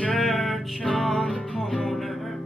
church on the corner.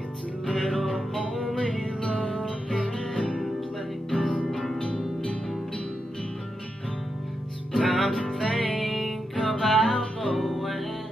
It's a little homely looking place. Sometimes I think about going.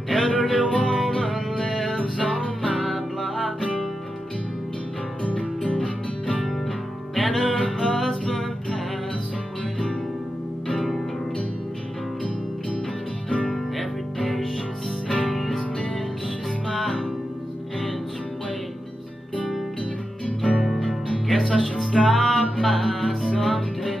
Guess I should stop by someday.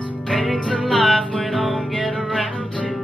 Some things in life we don't get around to,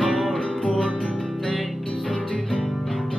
more important things to do.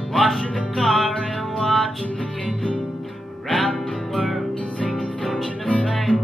Washing the car and watching the game around the world, seeking fortune and fame.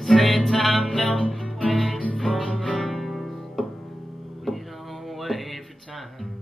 They say time don't wait for us, we don't wait for time.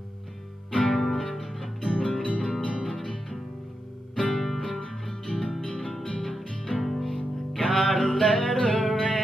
A. letter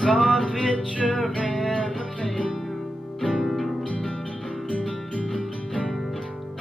Saw a picture in the paper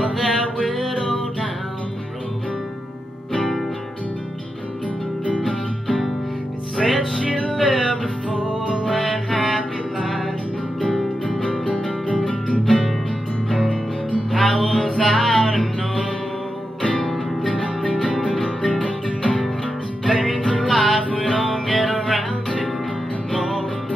of that widow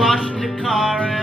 washing the car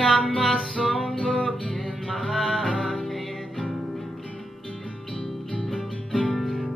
got my songbook in my hand.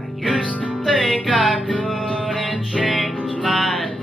I used to think I couldn't change life.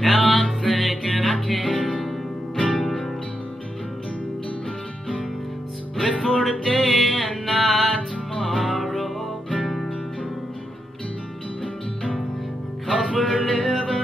Now I'm thinking I can. So live for today and not tomorrow. Cause we're living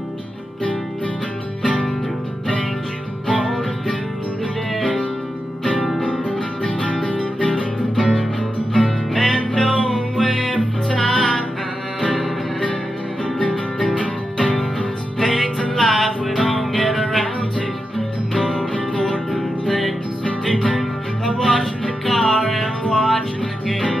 watching the game.